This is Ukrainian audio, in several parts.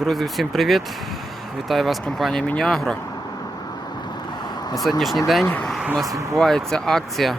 Друзі, всім привіт! Вітаю вас компанія Мініагро. На сьогоднішній день у нас відбувається акція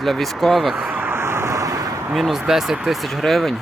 для військових. Мінус 10 тисяч гривень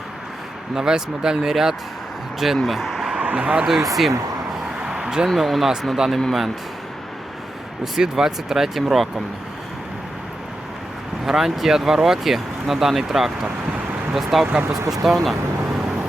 на весь модельний ряд джинми. Нагадую всім, джинми у нас на даний момент усі 23 роком. Гарантія 2 роки на даний трактор. Доставка безкоштовна.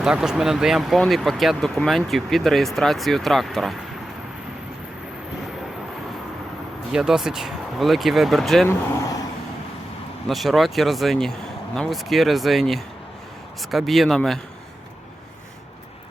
Також ми надаємо повний пакет документів під реєстрацію трактора. Є досить великий вибір джин на широкій резині, на вузькій резині, з кабінами.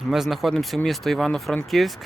Ми знаходимося в місто Івано-Франківськ,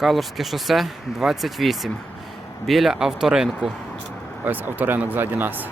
Калужське шосе 28 біля авторинку. Ось авторинок ззаді нас.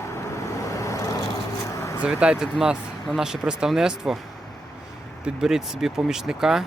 Завітайте до нас на наше представництво. Підберіть собі помічника.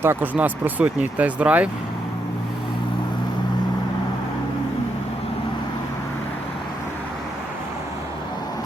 Також у нас присутній тест-драйв.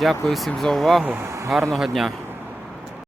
Дякую всім за увагу. Гарного дня!